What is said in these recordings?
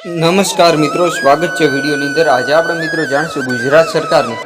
નમસ્કાર મિત્રો, સ્વાગત છે વિડીયોની અંદર. આજે આપણે મિત્રો જાણશું ગુજરાત સરકારની.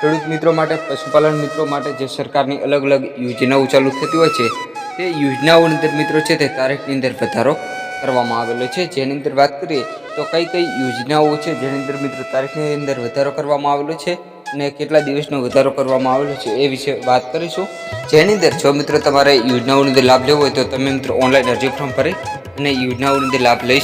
ખેડૂત મિત્રો માટે, પશુપાલન મિત્રો માટે જે સરકારની અલગ અલગ યોજનાઓ ચાલુ થતી હોય છે, તે યોજનાઓની અંદર મિત્રો છે તે તારીખની અંદર વધારો કરવામાં આવેલો છે. જેની અંદર વાત કરીએ તો કઈ કઈ યોજનાઓ છે જેની અંદર મિત્રો તારીખની અંદર વધારો કરવામાં આવેલો છે અને કેટલા દિવસનો વધારો કરવામાં આવેલો છે એ વિશે વાત કરીશું. જેની અંદર જો મિત્રો તમારે યોજનાઓની અંદર લાભ લેવો હોય તો તમે મિત્રો ઓનલાઈન અરજી ફોર્મ ભરી અને યોજનાઓની અંદર લાભ લઈ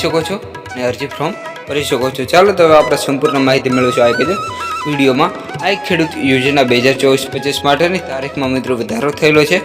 શકો છો. અને અરજી ફોર્મ ભરી શકો છો. ચાલો તો હવે આપણે સંપૂર્ણ માહિતી મેળવીશું આ કીધું વિડીયોમાં આ એક ખેડૂત યોજના બે હજાર ચોવીસ પચીસ માટેની તારીખમાં મિત્રો વધારો થયેલો છે.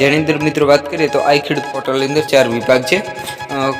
જેની અંદર મિત્રો વાત કરીએ તો આ ખેડૂત પોર્ટલની અંદર ચાર વિભાગ છે.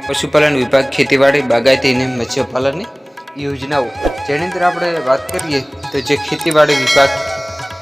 પશુપાલન વિભાગ, ખેતીવાડી, બાગાયતી અને મત્સ્યપાલનની યોજનાઓ. જેની અંદર આપણે વાત કરીએ તો જે ખેતીવાડી વિભાગ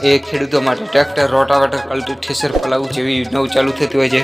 એ ખેડૂતો માટે ટ્રેક્ટર રોટાવેટર ઠેસર પલાવ જેવી યોજનાઓ ચાલુ થતી હોય છે.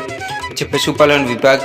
પછી પશુપાલન વિભાગ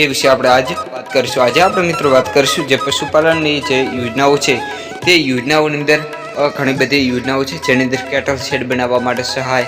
એ વિશે આપણે આજે કરીશું. આજે આપણે મિત્રો વાત કરીશું જે પશુપાલનની જે યોજનાઓ છે, તે યોજનાઓની અંદર ઘણી બધી યોજનાઓ છે, જેની અંદર કેટલ શેડ બનાવવા માટે સહાય,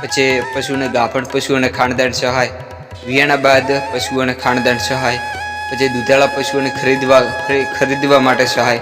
પછી પશુને ગાભણ પશુઓને ખાણદાન સહાય, વિયાણા બાદ પશુઓને ખાણદાન સહાય, પછી દૂધાળા પશુઓને ખરીદવા ખરીદવા માટે સહાય.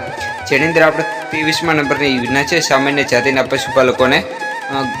જેની અંદર આપણે ત્રેવીસમાં નંબરની યોજના છે, સામાન્ય જાતિના પશુપાલકોને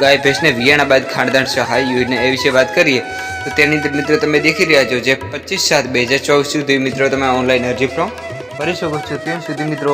ગાય ભેંસને વિયાણા બાદ ખાણદાન સહાય યોજના એ વિશે વાત કરીએ, તો તેની અંદર મિત્રો તમે દેખી રહ્યા છો જે પચીસ સાત બે હજાર ચોવીસ સુધી મિત્રો તમે ઓનલાઈન અરજી ફોર્મ ભરી શકો છો. ત્યાં સુધી મિત્રો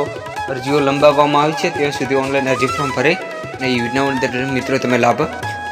અરજીઓ લંબાવવામાં આવી છે. ત્યાં સુધી ઓનલાઈન અરજી ફોર્મ ભરી અને યોજનાઓની અંદર મિત્રો તમે લાભ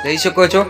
લઈ શકો છો.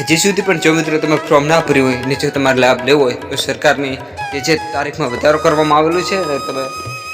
હજી સુધી પણ જો મિત્રો તમે ફોર્મ ના ભર્યું હોય અને જો તમારે લાભ લેવો હોય, તો સરકારની જે છે તારીખમાં વધારો કરવામાં આવેલો છે અને તમે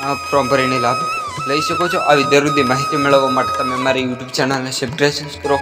આ ફોર્મ ભરીને લાભ લઈ શકો છો. આવી દરરોજની માહિતી મેળવવા માટે તમે મારી યુટ્યુબ ચેનલને સબસ્ક્રાઈબ કરો.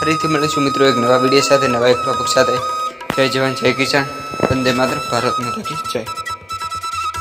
ફરીથી મળીશું મિત્રો એક નવા વીડિયો સાથે, નવા એક ટોપિક સાથે. જય જવાન, જય કિસાન. વંદે માત્ર ભારત માતા જય.